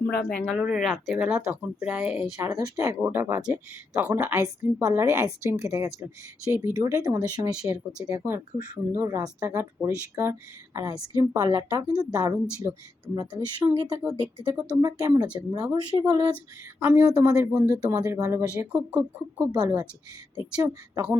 আমরা ব্যাঙ্গালোরে রাত্রেবেলা তখন প্রায় সাড়ে দশটা, এগারোটা বাজে, তখন আইসক্রিম পার্লারে আইসক্রিম খেতে গেছিলাম। সেই ভিডিওটাই তোমাদের সঙ্গে শেয়ার করছি। দেখো, আর খুব সুন্দর রাস্তাঘাট, পরিষ্কার, আর আইসক্রিম পার্লারটাও কিন্তু দারুণ ছিল। তোমরা তাহলে সঙ্গে থাকো, দেখতে থাকো, তোমরা কেমন আছো? তোমরা অবশ্যই ভালো আছো। আমিও তোমাদের বন্ধু, তোমাদের ভালোবাসে খুব খুব খুব খুব ভালো আছি। দেখছ? তখন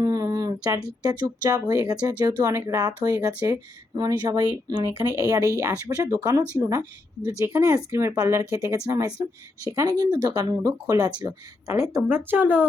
চারদিকটা চুপচাপ হয়ে গেছে। যেহেতু অনেক রাত হয়ে গেছে মানে সবাই মানে এখানে এই আর এই আশেপাশে দোকানও ছিল না। কিন্তু যেখানে আইসক্রিমের পার্লার খেতে গেছিলাম আইসক্রিম সেখানে কিন্তু দোকানগুলো খোলা ছিল। তাহলে তোমরা চলো।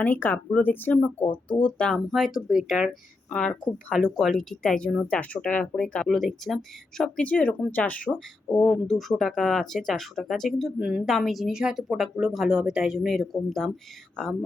এখানে কাপগুলো দেখছিলাম না কত দাম হয়, তো বেটার আর খুব ভালো কোয়ালিটি তাই জন্য চারশো টাকা করে কাপগুলো দেখছিলাম। সব কিছু এরকম চারশো, ও দুশো টাকা আছে, চারশো টাকা আছে, কিন্তু দামি জিনিস হয়তো প্রোডাক্টগুলো ভালো হবে তাই জন্য এরকম দাম।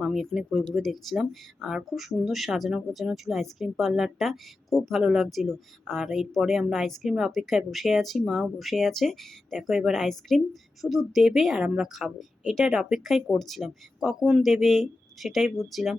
আমি এখানে ঘুরে ঘুরে দেখছিলাম। আর খুব সুন্দর সাজানো গোছানো ছিল আইসক্রিম পার্লারটা খুব ভালো লাগছিল। আর এরপরে আমরা আইসক্রিমের অপেক্ষায় বসে আছি, মাও বসে আছে। দেখো এবার আইসক্রিম শুধু দেবে আর আমরা খাব। এটার অপেক্ষাই করছিলাম। কখন দেবে? সেটাই বুঝছিলাম।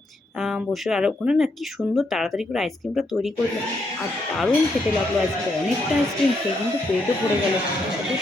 বসে আর ওখানে না কি সুন্দর তাড়াতাড়ি করে আইসক্রিমটা তৈরি করল আর দারুণ খেতে লাগল আইসক্রিম অনেকটা আইসক্রিম খেয়ে কিন্তু পেটও ভরে গেল।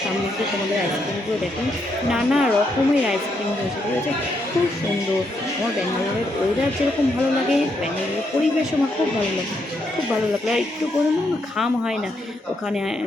সামনে গিয়ে তোমাদের আইসক্রিমগুলো দেখুন নানা রকমের আইসক্রিম রয়েছে, ঠিক আছে? খুব সুন্দর। আমার ব্যাঙ্গালোরের ওয়েদার যেরকম ভালো লাগে ব্যাঙ্গালোরের পরিবেশ আমার খুব ভালো লাগে। খুব ভালো লাগল। আর একটু করে না ঘাম হয় না ওখানে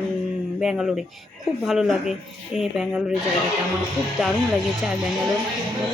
ব্যাঙ্গালোরে। খুব ভালো লাগে এই ব্যাঙ্গালোরের জায়গাটা। আমার খুব দারুণ লেগেছে আর ব্যাঙ্গালোর।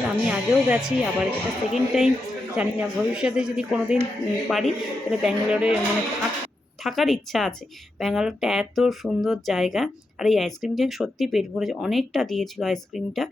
আমি আগেও গেছি, আবার এটা সেকেন্ড টাইম জানি না ভবিষ্যতে যদি কোনো দিন পারি, তাহলে ব্যাঙ্গালোরে মানে থাক- থাকার ইচ্ছা আছে। ব্যাঙ্গালোরটা এত সুন্দর জায়গা। আর এই আইসক্রিমটা সত্যি পেট ভরে অনেকটা দিয়েছিল আইসক্রিমটা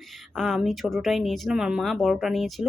আমি ছোটোটাই নিয়েছিলাম আর মা বড়টা নিয়েছিল।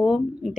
ও,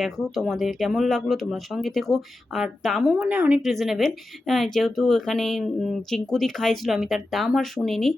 দেখো তোমাদের কেমন লাগল, তোমরা সঙ্গে থেকো। আর দামও মানে অনেক রিজনেবেল যেহেতু এখানে চিঙ্কুদি খাইছিল, আমি তার দাম আর শুনিনি।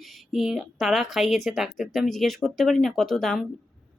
তারা খাইয়েছে, তাকে তো আমি জিজ্ঞেস করতে পারি না কত দাম,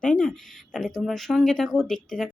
তাই না? তাহলে তোমরা সঙ্গে থাকো, দেখতে থাকো।